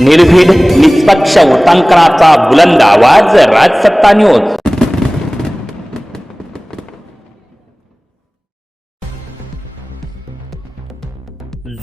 निर्भीड निष्पक्ष उटांकनाचा बुलंद आवाज राजसत्ता न्यूज.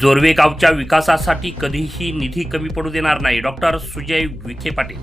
जोरवे गावच्या विकासासाठी कधीही निधी कमी पडू देणार नाही डॉक्टर सुजय विखे पाटील.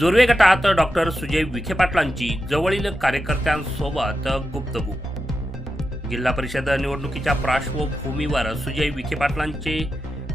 जोरवे गटात डॉक्टर सुजय विखे पाटलांची जवळील कार्यकर्त्यांसोबत गुप्तगुप जिल्हा परिषद निवडणुकीच्या पार्श्वभूमीवर सुजय विखे पाटलांचे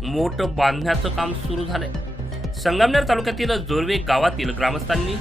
मोठ बांधण्याचं काम सुरू झालंय. संगमनेर तालुक्यातील जोरवे गावातील ग्रामस्थांनी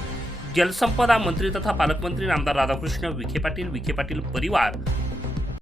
जलसंपदा मंत्री तथा पालकमंत्री नामदार राधाकृष्ण विखे पाटील विखे पाटील परिवार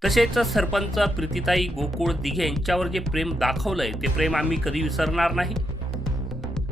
तसेच सरपंच प्रीतीताई गोकुळ दिघे यांच्यावर जे प्रेम दाखवलंय ते प्रेम आम्ही कधी विसरणार नाही.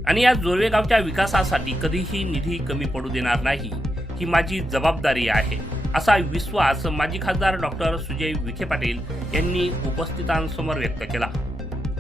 आणि या जोरवे गावच्या विकासासाठी कधीही निधी कमी पडू देणार नाही ही माझी जबाबदारी आहे असा विश्वास माजी खासदार डॉक्टर सुजय विखे पाटील यांनी उपस्थितांसमोर व्यक्त केला.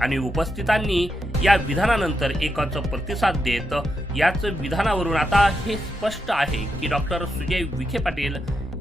आणि उपस्थितांनी या विधानानंतर एकच प्रतिसाद देत याच विधानावरून आता हे स्पष्ट आहे की डॉक्टर सुजय विखे पाटील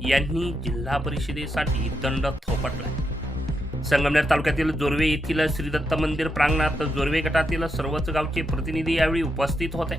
यांनी जिल्हा परिषदेसाठी दंड थोपटला. संगमनेर तालुक्यातील जोरवे येथील श्री दत्त मंदिर प्रांगणात जोरवे गटातील सर्वच गावचे प्रतिनिधी यावेळी उपस्थित होते.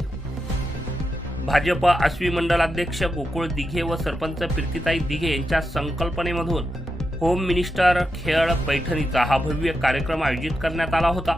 भाजप आश्वी मंडलाध्यक्ष गोकुळ दिघे व सरपंच प्रीतीताई दिघे यांच्या संकल्पनेमधून होम मिनिस्टर खेळ पैठणीचा हा भव्य कार्यक्रम आयोजित करण्यात आला होता.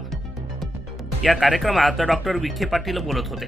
या कार्यक्रमात डॉक्टर विखे पाटील बोलत होते.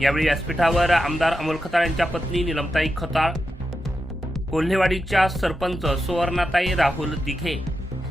यावेळी व्यासपीठावर आमदार अमोल खताळ यांच्या पत्नी निलमताई खताळ कोल्हेवाडीच्या सरपंच सुवर्णाताई राहुल दिघे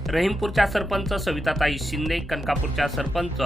रहीमपूरच्या सरपंच सविताताई शिंदे कनकापूरच्या सरपंच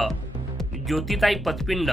ज्योतिताई पचपिंड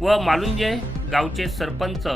व मालुंजे गावचे सरपंच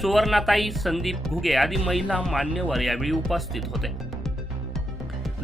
सुवर्णाताई संदीप घुगे आदी महिला मान्यवर यावेळी उपस्थित होते.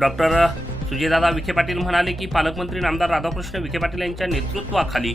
डॉक्टर सुजयदादा विखे पाटील म्हणाले की पालकमंत्री नामदार राधाकृष्ण विखे पाटील यांच्या नेतृत्वाखाली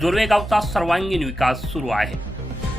जोरवे गावचा सर्वांगीण विकास सुरू आहे.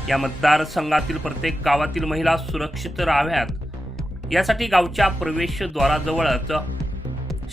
या मतदारसंघातील प्रत्येक गावातील महिला सुरक्षित राहाव्यात. यासाठी गावच्या प्रवेशद्वाराजवळच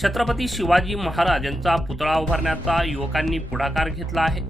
छत्रपती शिवाजी महाराज यांचा पुतळा उभारण्याचा युवकांनी पुढाकार घेतला आहे.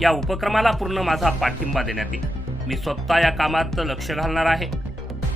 या उपक्रमाला पूर्ण माझा पाठिंबा देण्यात येईल. मी स्वतः या कामात लक्ष घालणार आहे.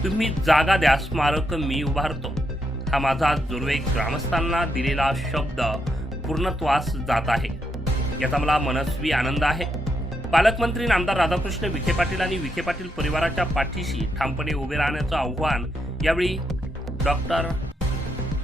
तुम्ही जागा द्या स्मारक मी उभारतो. हा माझा जुनवे ग्रामस्थांना दिलेला शब्द पूर्णत्वास जात आहे. याचा मला मनस्वी आनंद आहे. पालकमंत्री नामदार राधाकृष्ण विखे पाटील आणि विखे पाटील परिवाराच्या पाठीशी ठामपणे उभे राहण्याचं आव्हान यावेळी डॉक्टर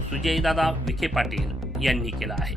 सुजयदादा विखे पाटील यांनी केलं आहे.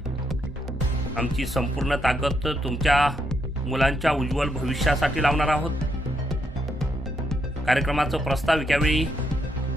आमची संपूर्ण ताकद तुमच्या मुलांच्या उज्ज्वल भविष्यासाठी लावणार आहोत. कार्यक्रमाचं प्रस्ताव यावेळी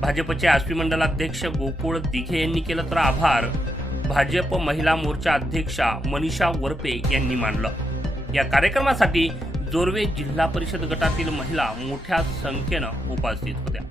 भाजपचे आश्वी मंडल अध्यक्ष गोकुळ दिघे यांनी केलं तर आभार. भाजप महिला मोर्चा अध्यक्षा मनीषा वरपे यांनी मानलं. या कार्यक्रमासाठी जोरवे जिल्हा परिषद गटातील महिला मोठ्या संख्येनं उपस्थित होत्या.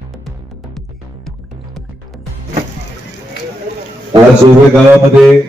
आज जोरवे गावामध्ये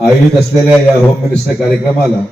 आयोजित असलेल्या या होम मिनिस्टर कार्यक्रमाला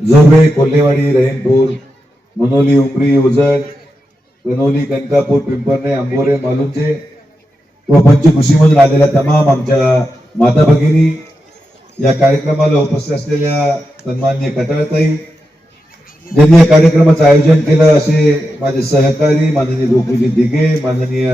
जोरवे कोल्हेवाडी रहीमपूर मनोली उमरी उजड कनोली कनकापूर पिंपरणे आंबोरे मालुंजे व पंचकृषीमधून आलेल्या तमाम आमच्या माता भगिनी या कार्यक्रमाला उपस्थित असलेल्या सन्मान्य कटाळताई ज्यांनी या कार्यक्रमाचं आयोजन केलं असे माझे सहकारी माननीय गोकुळजी दिघे माननीय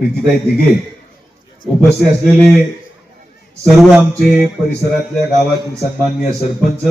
प्रीतीताई दिघे उपस्थित असलेले सर्व आमचे परिसरातल्या गावातील सन्माननीय सरपंच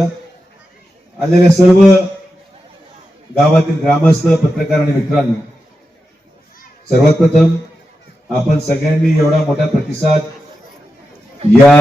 आलेल्या सर्व गावातील ग्रामस्थ पत्रकार आणि मित्रांनो सर्वात प्रथम आपण सगळ्यांनी एवढा मोठा प्रतिसाद या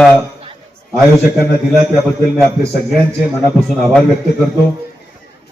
आयोजकांना दिला. त्याबद्दल मी आपले सगळ्यांचे मनापासून आभार व्यक्त करतो.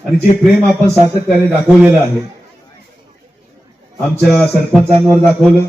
आणि जे प्रेम आपण सातत्याने दाखवलेलं आहे आमच्या सरपंचांवर दाखवलं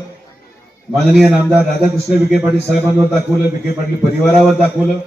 माननीय नामदार राधाकृष्ण विखे पाटील साहेबांवर दाखवलं विखे पाटील परिवारावर दाखवलं.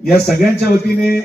या सगळ्यांच्या वतीने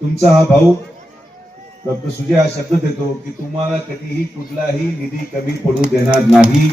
तुमचा हा भाऊ डॉक्टर सुजय हा शब्द देतो की तुम्हाला कधीही कुठलाही निधी कमी पडू देणार नाही.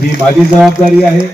ही माझी जबाबदारी आहे.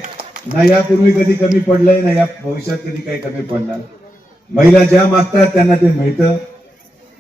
ना यापूर्वी कधी कमी पडलंय ना या भविष्यात कधी काही कमी पडणार. महिला ज्या मागतात त्यांना ते मिळतं.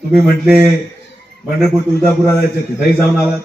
तुम्ही म्हटले पंढरपूर तुळजापुरा जायचं तिथेही जाऊन आलात.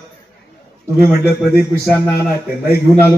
तुम्ही म्हटले प्रदीप मिश्रांना आणा त्यांनाही घेऊन आलो.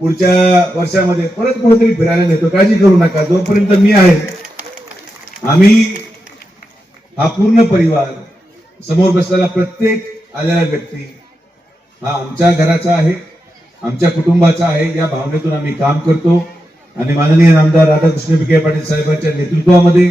पुढच्या वर्षामध्ये परत कुठेतरी फिरायला नेतो. काळजी करू नका. जोपर्यंत मी आहे आम्ही हा पूर्ण परिवार समोर बसलेला प्रत्येक आलेला व्यक्ती हा आमच्या घराचा आहे आमच्या कुटुंबाचा आहे. या भावनेतून आम्ही काम करतो. आणि माननीय आमदार राधाकृष्ण विखे पाटील साहेबांच्या नेतृत्वामध्ये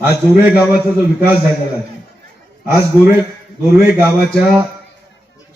आज गोरवे गावाचा जो विकास झालेला आहे आज गोरवे गोरवे गावाच्या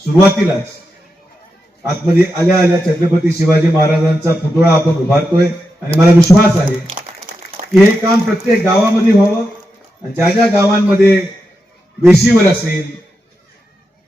सुरुवातीलाच आतमध्ये आल्या आल्या छत्रपती शिवाजी महाराजांचा पुतळा आपण उभारतोय. आणि मला विश्वास आहे की हे काम प्रत्येक गावामध्ये व्हावं. ज्या ज्या गावांमध्ये वेशीवर असेल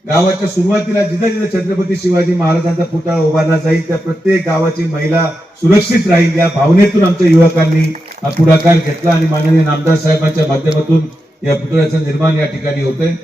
गावाच्या सुरुवातीला जिथं जिथं छत्रपती शिवाजी महाराजांचा पुतळा उभारला जाईल त्या प्रत्येक गावाची महिला सुरक्षित राहील या भावनेतून आमच्या युवकांनी हा पुढाकार घेतला आणि माननीय नामदार साहेबांच्या माध्यमातून या पुतळ्याचं निर्माण या ठिकाणी होतंय.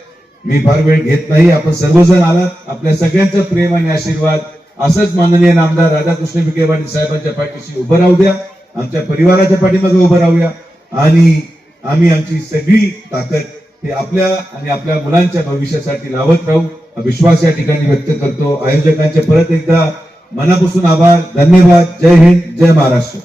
मी फार वेळ घेत नाही आपण सर्वजण आलात आपल्या सगळ्यांचं प्रेम आणि आशीर्वाद असंच माननीय नामदार राधाकृष्ण विखे पाटील साहेबांच्या पाठीशी उभं राहू द्या आमच्या परिवाराच्या पाठीमागे उभं राहूया आणि आम्ही आमची सगळी ताकद ते आपल्या आणि आपल्या मुलांच्या भविष्यासाठी लावत राहू. विश्वास या ठिकाणी व्यक्त करतो. आयोजकांचे परत एकदा मनापासून आभार धन्यवाद. जय हिंद जय महाराष्ट्र.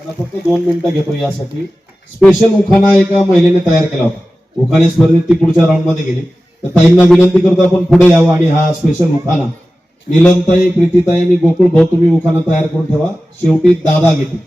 मला फक्त दोन मिनिटं घेतो यासाठी. स्पेशल उखाणा एका महिलेने तयार केला होता. उखाणे स्पर्धेत ती पुढच्या राऊंडमध्ये गेली. तर ताईंना विनंती करतो आपण पुढे यावं आणि हा स्पेशल उखाणा. नीलमताई प्रीतीताई आणि गोकुळ भाऊ तुम्ही उखाणा तयार करून ठेवा. शेवटी दादा घेतील.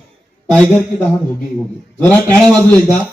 टायगर की दहा होगी होगी. जरा टाळ्या वाजू एकदा.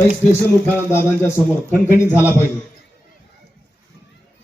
ताई स्पेशल उखाणा दादांच्या समोर खणखणीत झाला पाहिजे.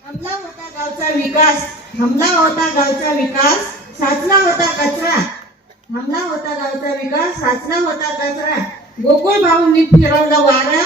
हमला होता गावचा विकास हमला होता गावचा विकास साचला होता कचरा. हमला होता गावचा विकास साचला होता कचरा. गोकुळ भाऊंनी फिरवलं वारा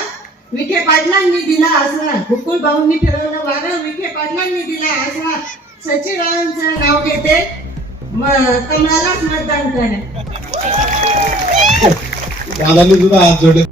विखे पाटलांनी दिला आसरा. गोकुळ भाऊंनी फिरवलं वारा विखे पाटलांनी दिला आसरा. सचिवांचं नाव घेते कमळालाच मतदान करा दादांनी सुद्धा हात जोडले.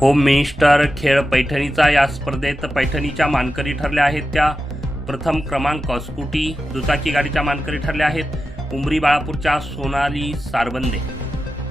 होम मिनिस्टर खेळ पैठणीचा या स्पर्धेत पैठणीच्या मानकरी ठरल्या आहेत त्या. प्रथम क्रमांक स्कूटी दुचाकी गाडीच्या मानकरी ठरल्या आहेत. उमरी बाळापूरच्या सोनाली सारबंदे.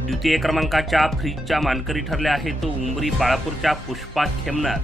द्वितीय क्रमांकाच्या फ्रीजच्या मानकरी ठरल्या आहेत. उमरी बाळापूरच्या पुष्पा खेमनार.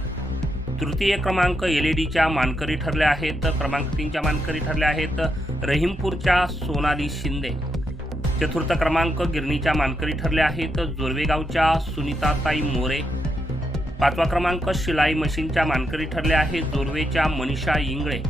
तृतीय क्रमांक एल ई डीच्या मानकरी ठरल्या आहेत. क्रमांक तीनच्या मानकरी ठरल्या आहेत. रहीमपूरच्या सोनाली शिंदे. चतुर्थ क्रमांक गिरणीच्या मानकरी ठरल्या आहेत. जोरवेगावच्या सुनीताताई मोरे. पाचवा क्रमांक शिलाई मशीनच्या मानकरी ठरल्या आहेत. जोरवेच्या मनीषा इंगळे.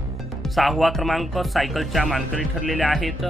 सहावा क्रमांक सायकलच्या मानकरी ठरलेल्या आहेत.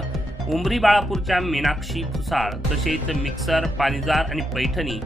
उमरी बाळापूरच्या मीनाक्षी फुसाळ तसेच मिक्सर पाणीजार आणि पैठणी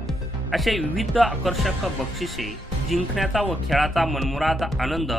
असे विविध आकर्षक बक्षिसे जिंकण्याचा व खेळाचा मनमुराद आनंद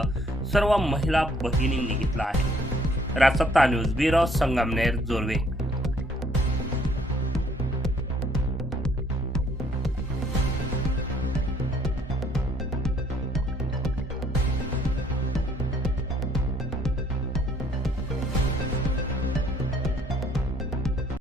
सर्व महिला भगिनींनी घेतला आहे. Rajsatta news bureau Sangamner Jorve.